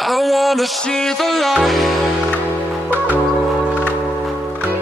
I wanna see the light.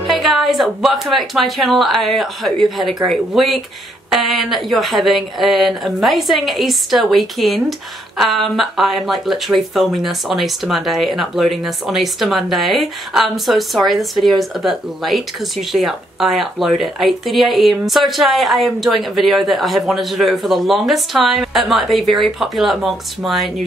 Hey guys, welcome back to my channel. I hope you've had a great week and you're having an amazing Easter weekend. Um, I'm like literally filming this on Easter Monday and uploading this on Easter Monday. Um, so sorry this video is a bit late because usually up, I upload at 8.30am. So today I am doing a video that I have wanted to do for the longest time. It might be very popular amongst my New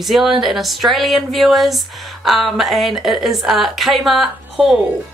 Zealand and Australian viewers um, and it is a Kmart haul.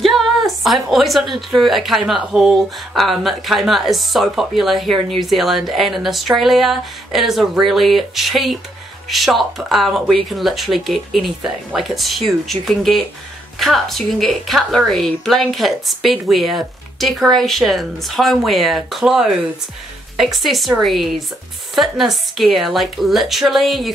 Yes! I've always wanted to do a Kmart haul. Um, Kmart is so popular here in New Zealand and in Australia. It is a really cheap shop um, where you can literally get anything. Like it's huge. You can get cups, you can get cutlery, blankets, bedwear, decorations, homeware, clothes, accessories, fitness gear, like literally you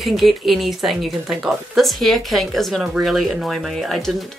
can get anything you can think of. This hair kink is gonna really annoy me. I didn't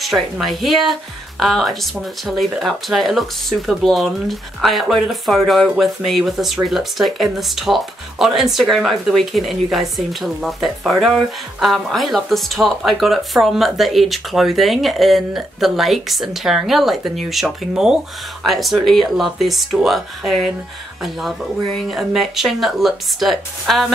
straighten my hair. Uh, I just wanted to leave it out today. It looks super blonde. I uploaded a photo with me with this red lipstick and this top on Instagram over the weekend and you guys seem to love that photo. Um, I love this top. I got it from The Edge Clothing in the Lakes in Tauranga, like the new shopping mall. I absolutely love their store and I love wearing a matching lipstick. Um,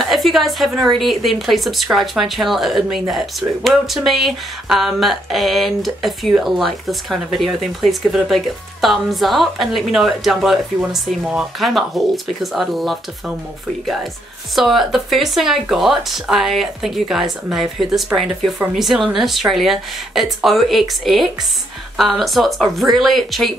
if you guys haven't already, then please subscribe to my channel. It would mean the absolute world to me. Um, and if you like this kind of video, then please give it a big thumbs up and let me know down below if you want to see more Kmart hauls because I'd love to film more for you guys. So the first thing I got, I think you guys may have heard this brand if you're from New Zealand and Australia. It's OXX. Um, so it's a really cheap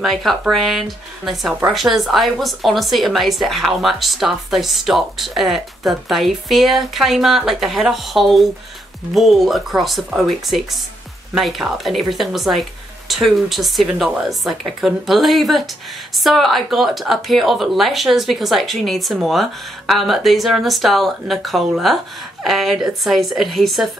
makeup brand and they sell brushes. I was honestly amazed at how much stuff they stocked at the Bayfair Kmart. Like they had a whole wall across of OXX makeup and everything was like two to seven dollars. Like I couldn't believe it. So I got a pair of lashes because I actually need some more. Um, these are in the style Nicola and it says adhesive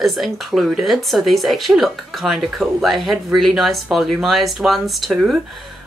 is included. So these actually look kind of cool. They had really nice volumized ones too.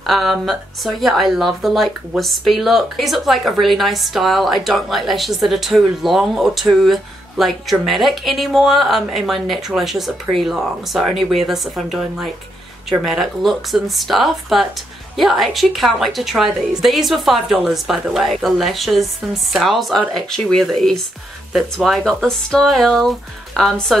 Um, so yeah I love the like wispy look. These look like a really nice style. I don't like lashes that are too long or too like dramatic anymore. Um, and my natural lashes are pretty long. So I only wear this if I'm doing like dramatic looks and stuff but yeah I actually can't wait to try these. These were five dollars by the way. The lashes themselves I would actually wear these. That's why I got the style. Um, so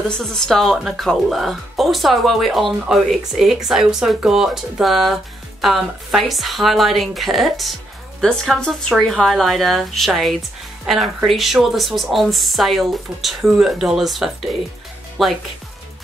this is a style Nicola. Also while we're on OXX I also got the um, face highlighting kit. This comes with three highlighter shades and I'm pretty sure this was on sale for $2.50 like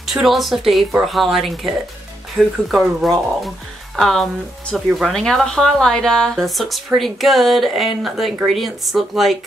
$2.50 for a highlighting kit who could go wrong? Um, so if you're running out of highlighter, this looks pretty good and the ingredients look like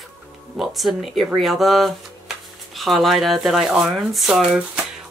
what's in every other highlighter that I own. So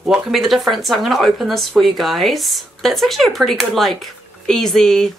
what can be the difference? I'm going to open this for you guys. That's actually a pretty good like easy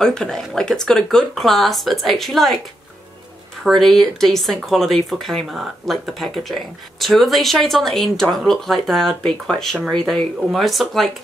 opening. Like it's got a good clasp. It's actually like pretty decent quality for Kmart, like the packaging. Two of these shades on the end don't look like they would be quite shimmery. They almost look like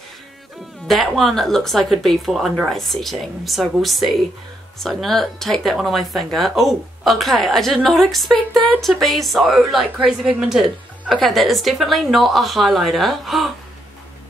that one looks like it'd be for under eye setting, so we'll see. So I'm gonna take that one on my finger. Oh, okay, I did not expect that to be so like crazy pigmented. Okay, that is definitely not a highlighter. oh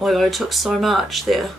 my god, it took so much there.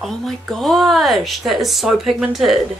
Oh my gosh, that is so pigmented.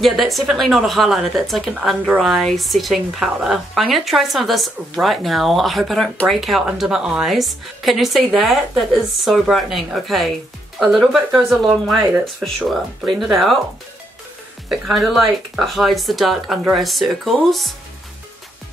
Yeah, that's definitely not a highlighter. That's like an under eye setting powder. I'm going to try some of this right now. I hope I don't break out under my eyes. Can you see that? That is so brightening. Okay, a little bit goes a long way, that's for sure. Blend it out. It kind of like hides the dark under eye circles.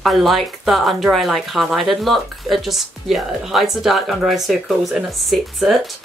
I like the under eye like highlighted look. It just, yeah, it hides the dark under eye circles and it sets it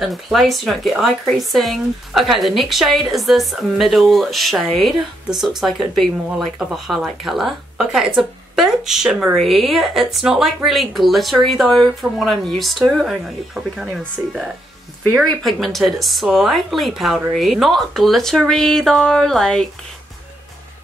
in place. You don't get eye creasing. Okay, the next shade is this middle shade. This looks like it'd be more like of a highlight color. Okay, it's a bit shimmery. It's not like really glittery though from what I'm used to. Hang on, you probably can't even see that. Very pigmented, slightly powdery. Not glittery though, like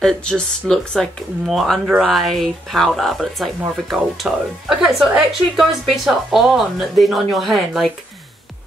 it just looks like more under eye powder but it's like more of a gold tone. Okay so it actually goes better on than on your hand like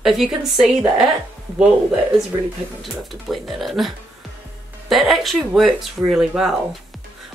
if you can see that, whoa, that is really pigmented. I have to blend that in. That actually works really well.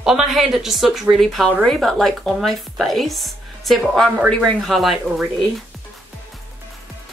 On my hand, it just looks really powdery, but like on my face, See, I'm already wearing highlight already.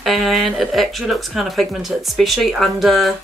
And it actually looks kind of pigmented, especially under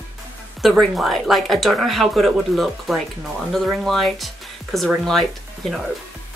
the ring light. Like, I don't know how good it would look like not under the ring light, because the ring light, you know,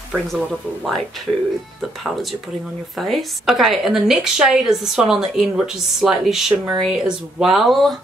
brings a lot of light to the powders you're putting on your face. Okay, and the next shade is this one on the end, which is slightly shimmery as well,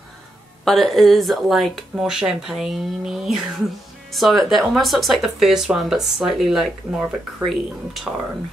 but it is like more champagne So that almost looks like the first one, but slightly like more of a cream tone.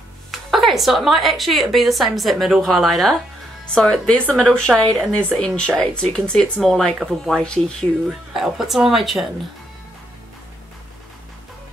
Okay, so it might actually be the same as that middle highlighter. So there's the middle shade and there's the end shade. So you can see it's more like of a whitey hue. I'll put some on my chin.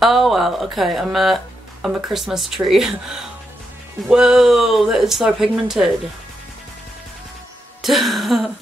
Oh well, okay, I'm a, I'm a Christmas tree. Whoa, that is so pigmented.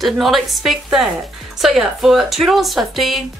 Did not expect that. So yeah, for $2.50,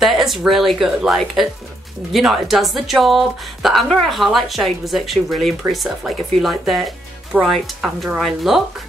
that is really good. Like it, you know, it does the job. The under eye highlight shade was actually really impressive. Like if you like that bright under eye look,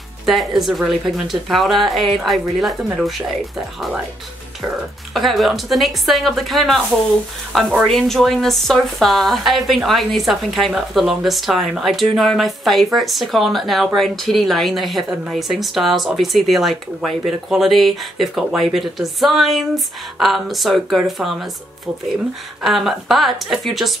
that is a really pigmented powder and I really like the middle shade, that highlight. Okay, we're on to the next thing of the Kmart haul. I'm already enjoying this so far. I have been eyeing these up in Kmart for the longest time. I do know my favourite stick-on nail brand, Teddy Lane. They have amazing styles. Obviously, they're like way better quality. They've got way better designs. Um, so go to Farmers for them. Um, but if you're just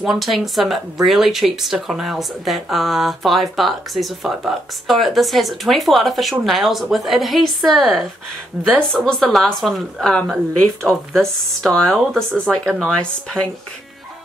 wanting some really cheap stick-on nails that are five bucks, these are five bucks. So this has 24 artificial nails with adhesive. This was the last one um, left of this style. This is like a nice pink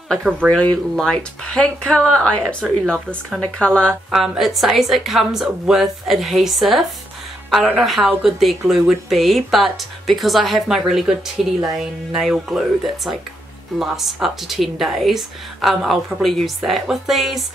like a really light pink color. I absolutely love this kind of color. Um, it says it comes with adhesive. I don't know how good their glue would be, but because I have my really good Teddy Lane nail glue that's like lasts up to 10 days. Um, I'll probably use that with these.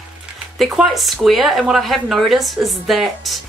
They're quite square and what I have noticed is that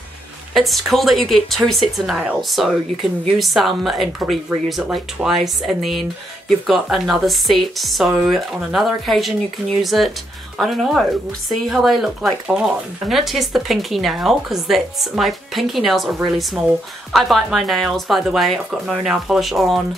it's cool that you get two sets of nails so you can use some and probably reuse it like twice and then you've got another set so on another occasion you can use it. I don't know, we'll see how they look like on. I'm going to test the pinky nail because that's my pinky nails are really small. I bite my nails by the way, I've got no nail polish on.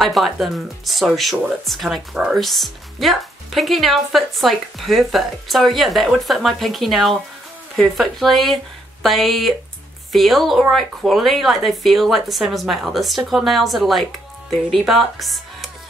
I bite them so short, it's kind of gross. Yeah, pinky nail fits like perfect. So yeah, that would fit my pinky nail perfectly. They feel alright quality, like they feel like the same as my other stick-on nails that are like 30 bucks.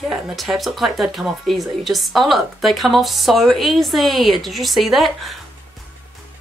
Yeah, and the tabs look like they'd come off easy. You just, oh look, they come off so easy. Did you see that?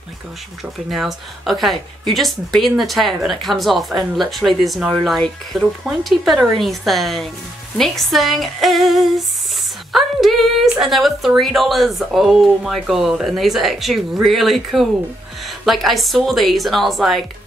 Oh my gosh, I'm dropping nails. Okay, you just bend the tab and it comes off and literally there's no like little pointy bit or anything. Next thing is undies and they were $3. Oh my god, and these are actually really cool. Like I saw these and I was like,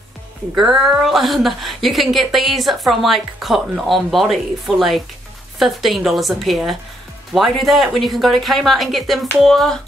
girl, you can get these from like Cotton On Body for like $15 a pair. Why do that when you can go to Kmart and get them for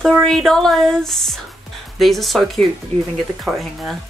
$3? These are so cute you even get the coat hanger.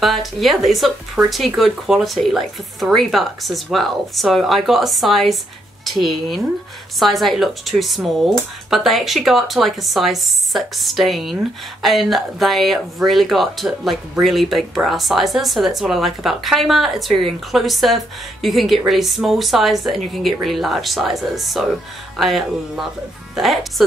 But yeah, these look pretty good quality, like for three bucks as well. So I got a size 10. Size 8 looked too small, but they actually go up to like a size 16 and they really got like really big bra sizes. So that's what I like about Kmart. It's very inclusive. You can get really small sizes and you can get really large sizes. So I love that. So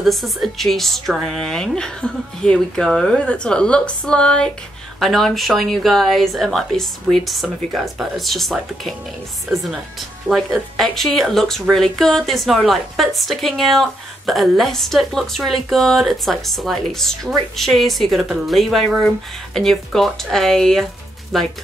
this is a G-string. Here we go. That's what it looks like. I know I'm showing you guys, it might be weird to some of you guys, but it's just like bikinis, isn't it? Like it actually looks really good. There's no like bit sticking out. The elastic looks really good. It's like slightly stretchy, so you've got a bit of leeway room. And you've got a like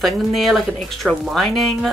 thing in there, like an extra lining,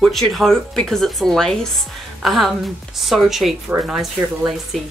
which you'd hope because it's lace. Um, so cheap for a nice pair of lacy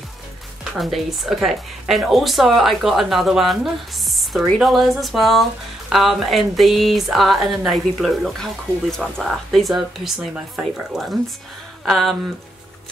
undies. Okay, and also I got another one, $3 as well. Um, and these are in a navy blue. Look how cool these ones are. These are personally my favourite ones. Um,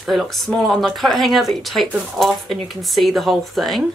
they look smaller on the coat hanger, but you take them off and you can see the whole thing.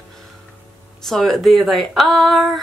So there they are.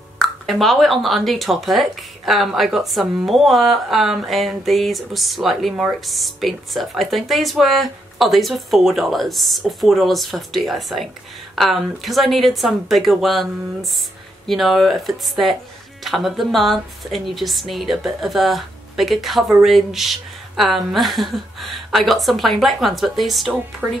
And while we're on the undie topic, um, I got some more um, and these were slightly more expensive. I think these were oh these were four dollars or four dollars fifty I think because um, I needed some bigger ones you know if it's that time of the month and you just need a bit of a bigger coverage um, I got some plain black ones but they're still pretty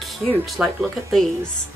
cute like look at these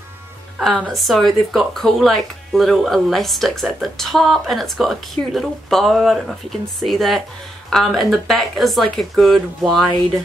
Um, so they've got cool like little elastics at the top and it's got a cute little bow. I don't know if you can see that. Um, and the back is like a good wide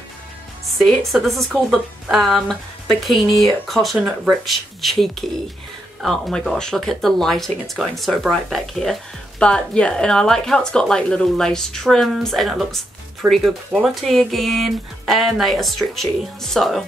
set. So this is called the um, Bikini Cotton Rich Cheeky. Oh, oh my gosh, look at the lighting. It's going so bright back here. But yeah, and I like how it's got like little lace trims and it looks pretty good quality again. And they are stretchy. So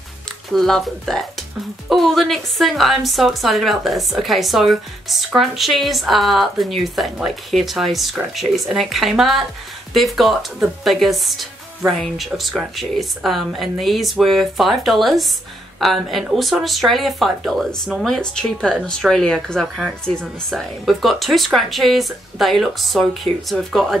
love that. Oh, the next thing, I'm so excited about this. Okay, so scrunchies are the new thing, like hair tie scrunchies. And at Kmart, they've got the biggest range of scrunchies. Um, and these were $5. Um, and also in Australia $5. Normally it's cheaper in Australia because our currency isn't the same. We've got two scrunchies. They look so cute. So we've got a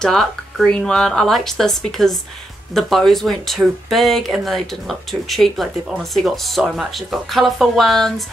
dark green one. I liked this because the bows weren't too big and they didn't look too cheap. Like they've honestly got so much. They've got colourful ones,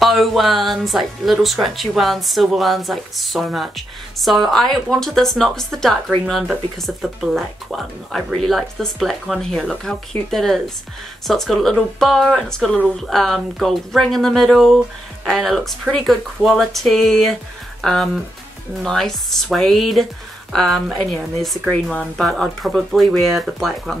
bow ones, like little scrunchy ones, silver ones, like so much. So I wanted this not because the dark green one, but because of the black one. I really liked this black one here. Look how cute that is. So it's got a little bow and it's got a little um, gold ring in the middle and it looks pretty good quality. Um, nice suede. Um, and yeah, and there's the green one, but I'd probably wear the black one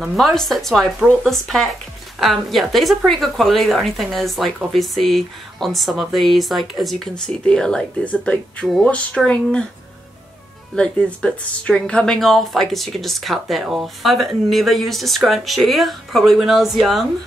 the most. That's why I brought this pack. Um, yeah, these are pretty good quality. The only thing is, like, obviously on some of these, like, as you can see there, like, there's a big drawstring. Like there's bits of string coming off. I guess you can just cut that off. I've never used a scrunchie probably when I was young.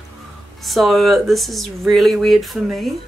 So this is really weird for me.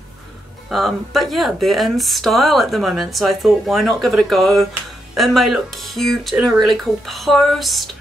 Um, but yeah they're in style at the moment. So I thought why not give it a go? It may look cute in a really cool post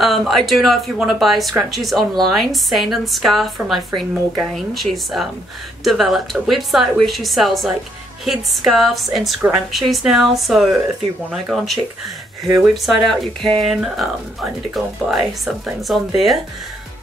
um, I do know if you want to buy scrunchies online, Sand and Scarf from my friend Morgane, she's um, developed a website where she sells like head scarves and scrunchies now. So if you want to go and check her website out you can. Um, I need to go and buy some things on there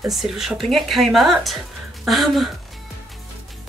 instead of shopping at Kmart. Um,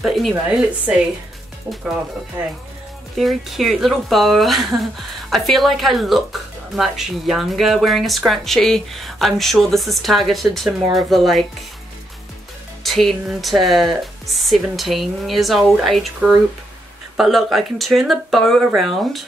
but anyway let's see. Oh god okay. Very cute little bow. I feel like I look much younger wearing a scrunchie I'm sure this is targeted to more of the like 10 to 17 years old age group but look, I can turn the bow around.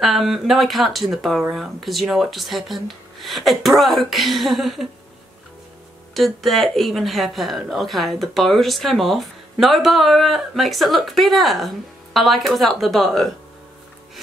Um, no, I can't turn the bow around because you know what just happened? It broke! Did that even happen? Okay, the bow just came off. No bow makes it look better. I like it without the bow.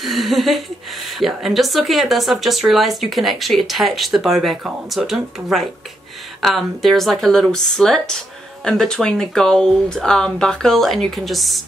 yeah, and just looking at this, I've just realized you can actually attach the bow back on so it didn't break. Um, there's like a little slit in between the gold um, buckle and you can just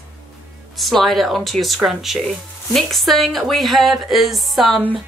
slide it onto your scrunchie. Next thing we have is some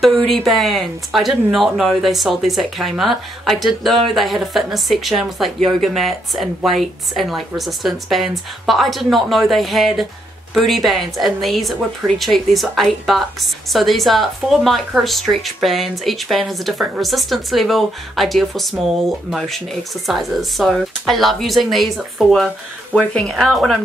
booty bands. I did not know they sold these at Kmart. I did know they had a fitness section with like yoga mats and weights and like resistance bands, but I did not know they had booty bands and these were pretty cheap. These were eight bucks. So these are four micro stretch bands. Each band has a different resistance level ideal for small motion exercises. So I love using these for working out when I'm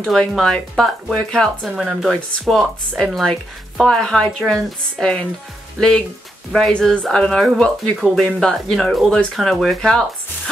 doing my butt workouts and when I'm doing squats and like fire hydrants and leg raises. I don't know what you call them but you know all those kind of workouts.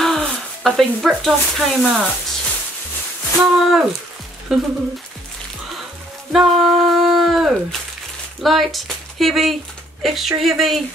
I've been ripped off Kmart no No! Light, heavy, extra heavy.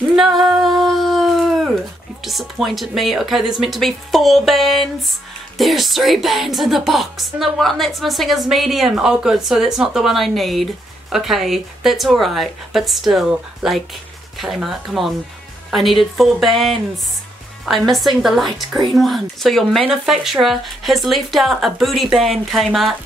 No! You've disappointed me. Okay, there's meant to be four bands. There's three bands in the box. And the one that's missing is medium. Oh good, so that's not the one I need. Okay, that's alright. But still, like, Kmart, come on. I needed four bands. I'm missing the light green one. So your manufacturer has left out a booty band, Kmart.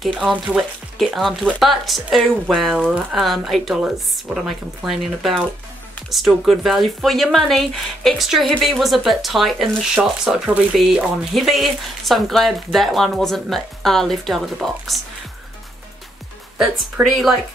Get onto it get onto it. But oh well, um, $8. What am I complaining about? Still good value for your money. Extra heavy was a bit tight in the shop, so I'd probably be on heavy. So I'm glad that one wasn't uh, left out of the box. It's pretty like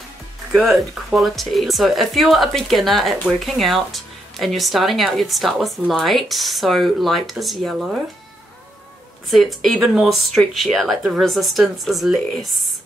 good quality. So if you're a beginner at working out and you're starting out, you'd start with light. So light is yellow. See, it's even more stretchier, like the resistance is less.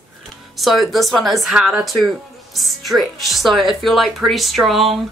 So this one is harder to stretch. So if you're like pretty strong,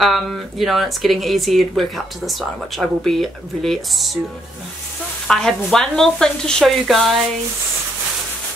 um, you know, and it's getting easier to work up to this one, which I will be really soon. I have one more thing to show you guys.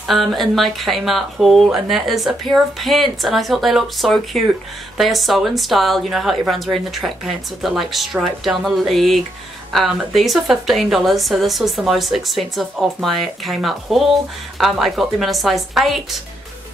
um, in my Kmart haul and that is a pair of pants and I thought they looked so cute. They are so in style, you know how everyone's wearing the track pants with the like stripe down the leg. Um, these were $15 so this was the most expensive of my Kmart haul. Um, I got them in a size 8,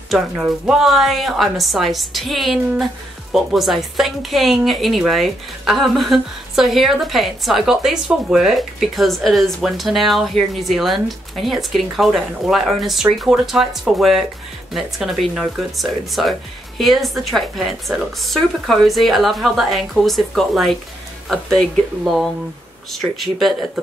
don't know why, I'm a size 10 what was I thinking? Anyway, um, so here are the pants. So I got these for work because it is winter now here in New Zealand and yeah, it's getting colder and all I own is three quarter tights for work and that's gonna be no good soon. So here's the track pants. It looks super cozy. I love how the ankles have got like a big long stretchy bit at the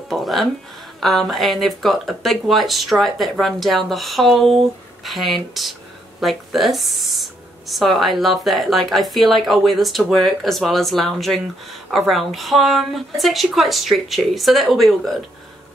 bottom. Um, and they've got a big white stripe that run down the whole pant like this. So I love that. Like I feel like I'll wear this to work as well as lounging around home. It's actually quite stretchy so that will be all good.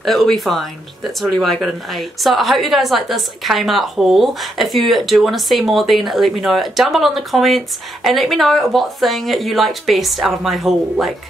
It will be fine. That's really why I got an 8 so I hope you guys like this Kmart haul. If you do want to see more then let me know down below in the comments and let me know what thing you liked best out of my haul. Like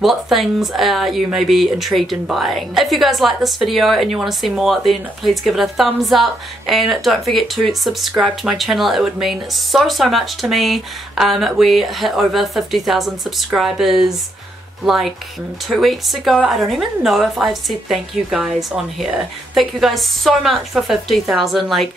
what things are you maybe intrigued in buying. If you guys like this video and you want to see more then please give it a thumbs up and don't forget to subscribe to my channel it would mean so so much to me. Um, we hit over 50,000 subscribers like two weeks ago. I don't even know if I've said thank you guys on here. Thank you guys so much for 50,000 like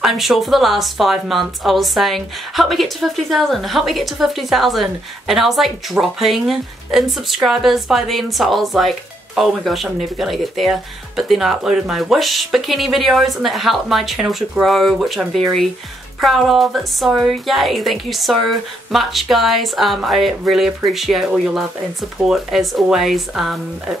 I'm sure for the last five months I was saying, help me get to 50,000, help me get to 50,000. And I was like dropping in subscribers by then. So I was like, oh my gosh, I'm never gonna get there. But then I uploaded my Wish bikini videos and that helped my channel to grow, which I'm very proud of. So yay. Thank you so much guys. Um, I really appreciate all your love and support. As always um, it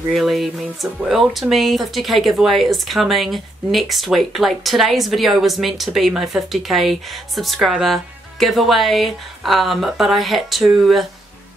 really means the world to me. 50k giveaway is coming next week. Like today's video was meant to be my 50k subscriber giveaway um, but I had to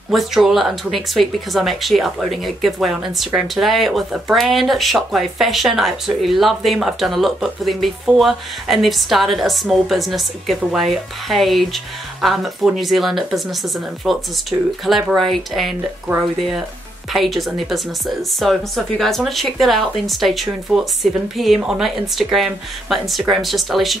withdraw it until next week because I'm actually uploading a giveaway on Instagram today with a brand, Shockwave Fashion. I absolutely love them. I've done a lookbook for them before and they've started a small business giveaway page um, for New Zealand businesses and influencers to collaborate and grow their pages and their businesses. So, so if you guys want to check that out, then stay tuned for 7pm on my Instagram. My Instagram's just Alyshia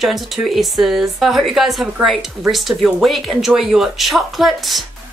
Jones with two S's. I hope you guys have a great rest of your week. Enjoy your chocolate